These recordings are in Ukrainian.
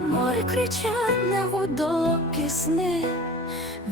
море кричать неводо пісни,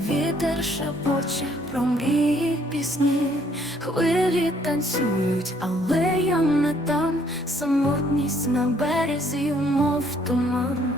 вітер шепоче про мрії пісні, хвилі танцюють, але я не там, самотність на березі, мов туман.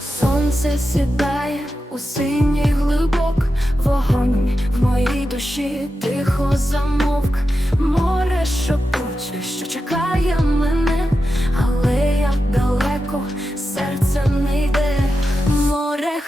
Сонце сідає у синій глибок, вогонь в моїй душі тихо замовк, море шепоче, що чекає мене,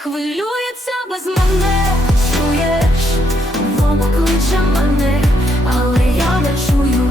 хвилюється без мене, чуєш, воно кличе мене, але я не чую.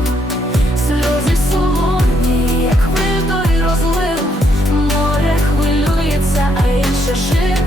Сльози солоні, як хвиль той розлив, море хвилюється, а ще жив.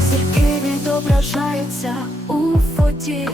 Зірки відображаються у воді,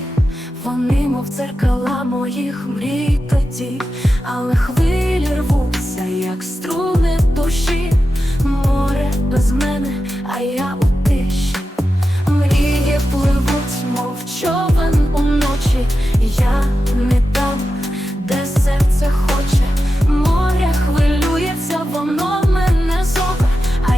вони, мов дзеркала моїх мрій тоді, але хвилі рвуться,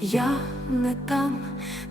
я не там,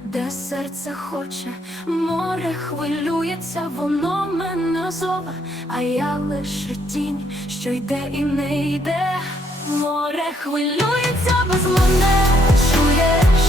де серце хоче, море хвилюється, воно мене зове, а я лише тінь, що йде і не йде, море хвилюється без мене, чуєш,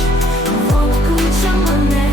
воно кличе мене,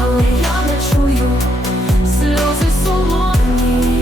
але я не чую. Сльози солоні,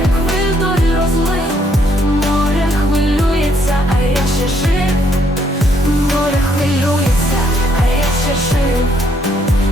а я ще жив,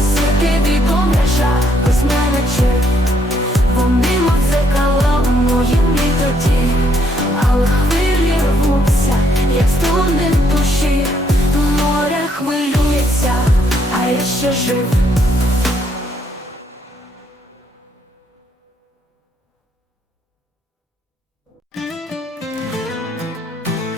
Зірки бігом лежа, без мене чив, вони мов дзеркала у моїм але хвилі рвуться, як струни душі, море хвилюється, а я ще жив.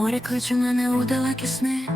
Море кличе мене у далекі сни,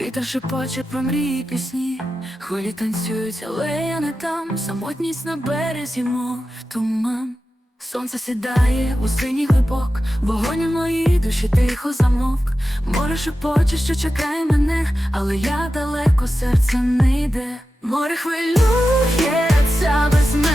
вітер шепоче про мрії пісні, хвилі танцюють, але я не там, самотність на березі, мов туман. Сонце сідає у синій глибок, вогонь у моїй душі тихо замовк. Море шепоче, що чекає мене, але я далеко, серце не йде. Море хвилюється без мене,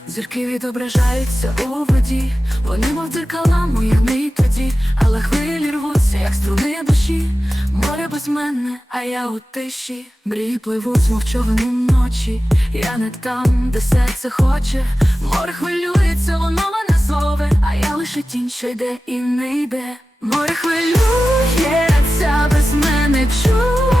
Зірки у воді, вони мов дзеркала моїх мрій тоді, але хвилі рвуться, як струни душі, море без мене, а я у тиші, мрії пливуть, мов човен уночі, я не там, де серце хоче, море хвилюється, воно мене зове, а я лише тінь, що йде і не йде. Море хвилюється без мене, чуєш,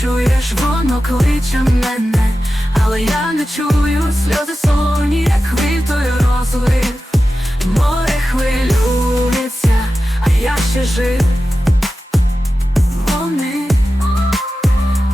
чуєш, воно кличе мене, але я не чую сльози солоні, як той розлив. Море хвилюється, а я ще жив. Вони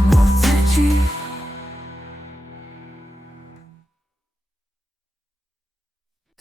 мовчачі.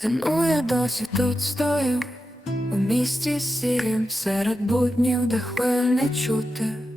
Ну я досі тут стою у місті сірім серед буднів, де хвиль не чути,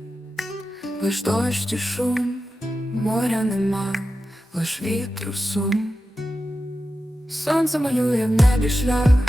лиш дощ і шум, моря нема, лиш вітру сум. Сонце малює в небі шлях,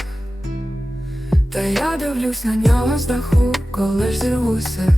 та я дивлюсь на нього з даху, коли ж зірвуся,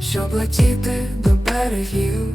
щоб летіти до берегів,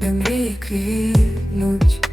де мрії квітнуть.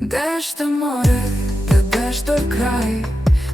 Де ж те море, та де ж той край,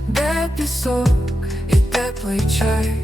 де пісок і теплий чай,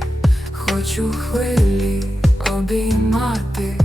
хочу хвилі обіймати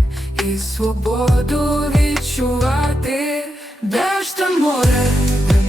і свободу відчувати, де ж те море,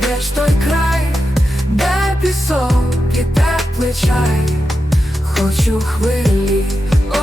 де ж той край, де пісок і теплий чай, хочу хвилі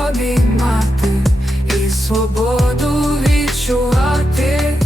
обіймати і свободу відчувати.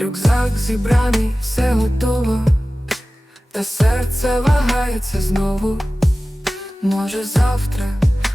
Рюкзак зібраний, все готово, та серце вагається знову. Може завтра,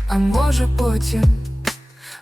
а може потім,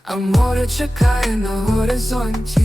а море чекає на горизонті.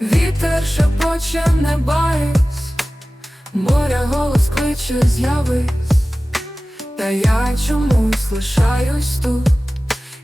Вітер шепоче не баюсь, моря голос кличе з'явись, та я чомусь лишаюсь тут,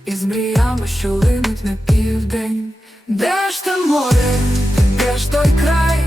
із мріями, що линуть на південь. Де ж те море, де ж той край,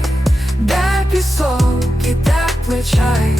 де пісок і теплий чай,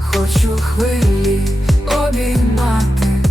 хочу хвилі обіймати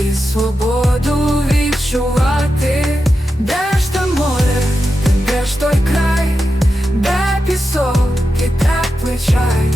і свободу відчувати, де ж там море, де ж той край, де пісок і теплий чай,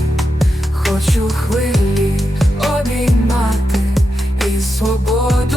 хочу хвилі обіймати і свободу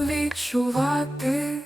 відчувати.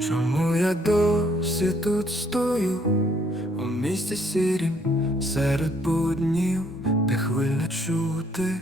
Чому я досі тут стою у місті сірім серед буднів, де хвиля чути,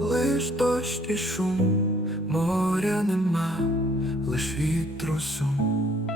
лиш дощ і шум, моря нема, лиш вітру сум.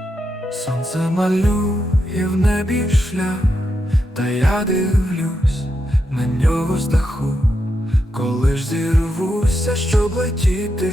Сонце малює в небі шлях, та я дивлюсь на нього з даху, коли ж зірвуся, щоб летіти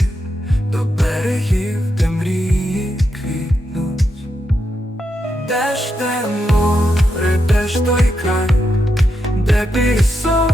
до берегів, де мрії квітнуть. Де ж те море, де ж той край, де пісок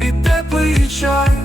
і теплий чай,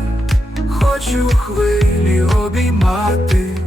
хочу хвилі обіймати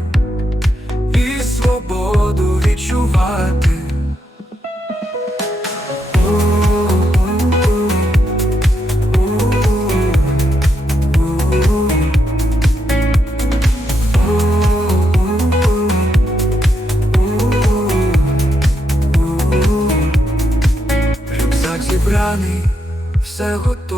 і свободу відчувати.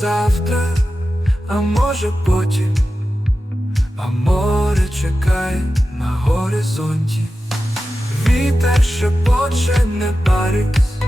Завтра, а може потім, а море чекає на горизонті. Вітер шепоче не парись,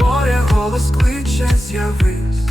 море голос кличе з'явись,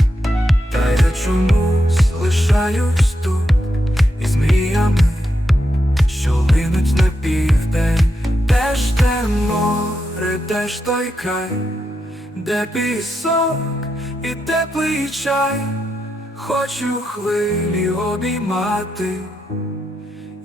та я чомусь лишаюсь тут із мріями що линуть на південь, де ж те море, де ж той край, де пісок і теплий чай, хочу хвилі обіймати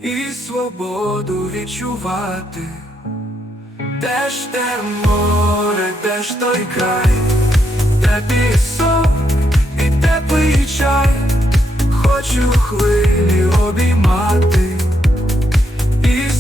і свободу відчувати, де ж те море, де ж той край, де пісок і теплий чай, хочу хвилі обіймати і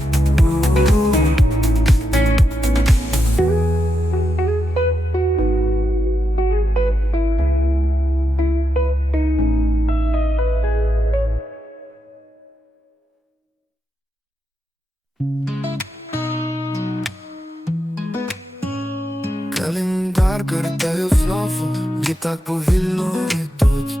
знову, і так повільно йдуть.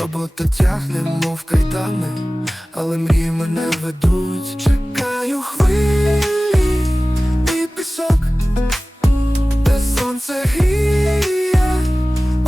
Робота тягне, мов кайдани, але мрії мене ведуть. Чекаю хвилі і пісок, де сонце гріє,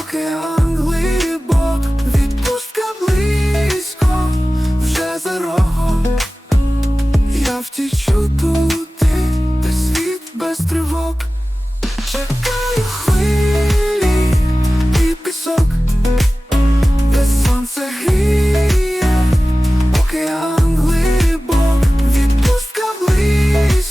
океан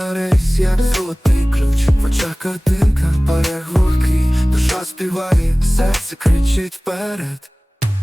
на рейс, як золотий ключ. В очах картинка, перегорки, душа співає, серце кричить вперед.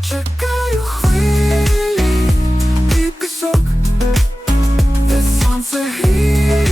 Чекаю хвилі і пісок, де сонце гріє,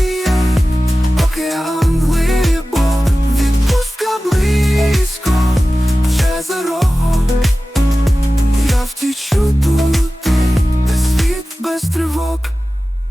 океан глибок, відпустка близько, вже за рогом. Я втічу туди, де світ без тривог,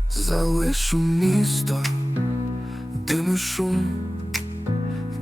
залишу місто, шум,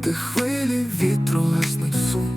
де хвилі вітру гасних сум,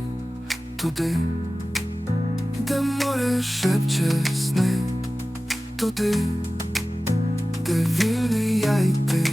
туди, де море шепче сни, туди, де вільний я йти.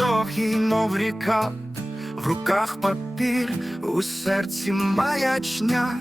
Довгі, мов ріка, в руках папір, у серці маячня,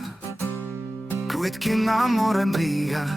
квитки на море мрія,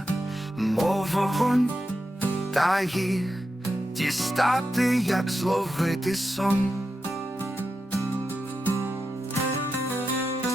мов вогонь, та їх дістати, як зловити сон.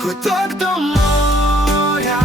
Квиток до моря,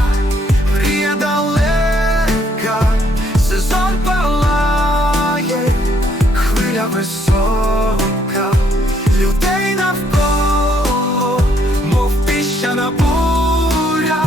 людей навколо, мов піщана буря,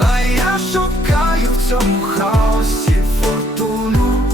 а я шукаю в цьому хаосі фортуну.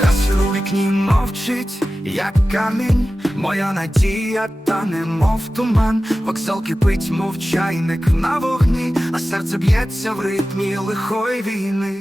Касер у вікні мовчить, як камінь, моя надія, та немов туман, вокзал кипить, мов чайник на вогні, а серце б'ється в ритмі лихої війни.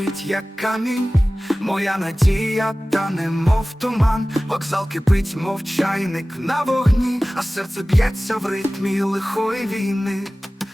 Мовчить, як камінь, моя надія, та немов туман, вокзал кипить, мов чайник на вогні, а серце б'ється в ритмі лихої війни.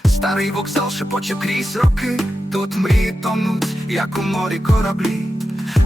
Старий вокзал шепоче крізь роки, тут мрії тонуть, як у морі кораблі.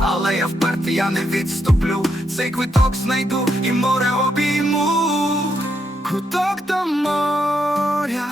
Але я впертий, я не відступлю, цей квиток знайду і море обійму. Куток до моря,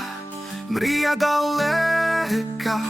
мрія далека,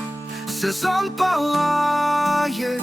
сезон палає,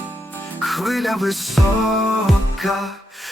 хвиля висока,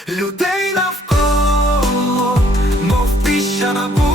людей навколо, мов піщана буря.